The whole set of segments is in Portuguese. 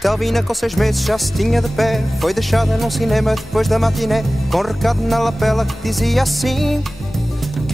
Telvina com seis meses já se tinha de pé. Foi deixada num cinema depois da matiné Com recado na lapela que dizia assim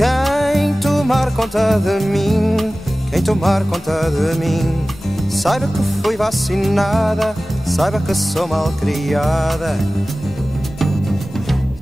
Quem tomar conta de mim? Quem tomar conta de mim? Saiba que fui vacinada Saiba que sou mal criada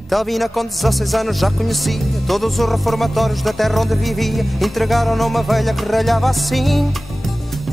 Telvina com 16 anos já conhecia Todos os reformatórios da terra onde vivia. Entregaram-na uma velha que ralhava assim.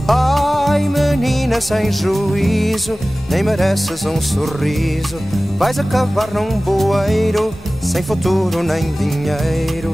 Ai, menina sem juízo, nem mereces um sorriso. Vais acabar num bueiro, sem futuro nem dinheiro.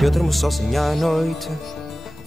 Eu durmo sozinha à noite,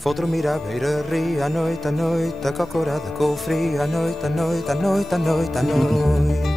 vou dormir à beira-rio à noite, à noite, acocorada com frio, à noite, à noite, à noite, à noite, à noite.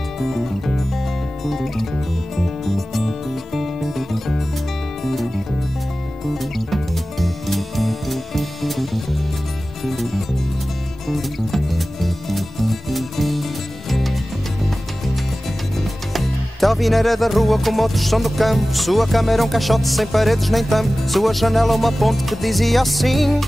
Telvina era da rua como outros são do campo. Sua cama era um caixote sem paredes nem tampo. Sua janela uma ponte que dizia assim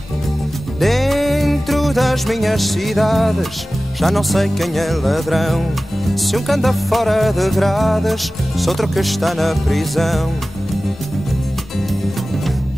Dentro das minhas cidades Já não sei quem é ladrão. Se um que anda fora de grades Se outro que está na prisão.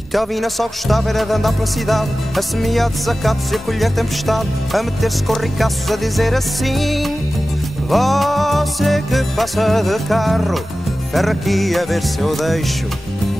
Telvina só gostava era de andar pela cidade A semear desacatos e a colher tempestade A meter-se com ricaços a dizer assim você que passa de carro, ferra aqui a ver se eu deixo.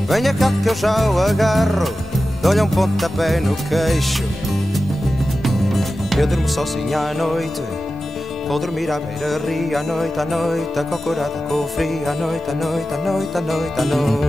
Venha cá que eu já o agarro, dou-lhe um pontapé no queixo. Eu durmo sozinha à noite, vou dormir à beira-rio à noite, à noite, acocorada com frio, à noite, à noite, à noite, à noite, à noite.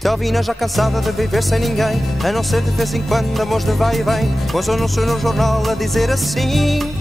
Telvina já cansada de viver sem ninguém A não ser de vez em quando amores de vai e vem. Pois anúncio no jornal a dizer assim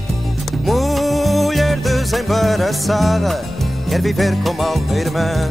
Mulher desembaraçada Quer viver como a irmã.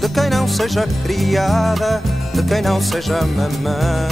De quem não seja criada De quem não seja mamã.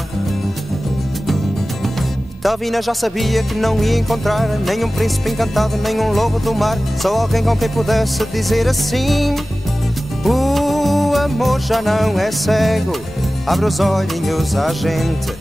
Telvina já sabia que não ia encontrar Nenhum príncipe encantado, nenhum lobo do mar. Só alguém com quem pudesse dizer assim amor já não é cego, abre os olhinhos à gente,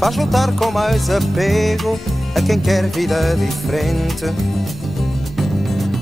faz lutar com mais apego a quem quer vida diferente.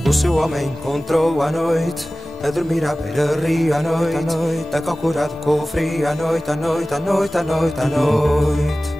O seu homem encontrou à noite, a dormir à beira-rio à noite, à noite, acalcurado com o frio à noite, à noite, à noite, à noite, à noite.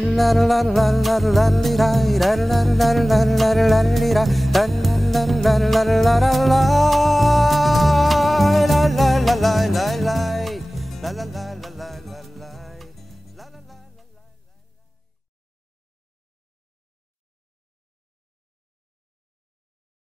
La la la la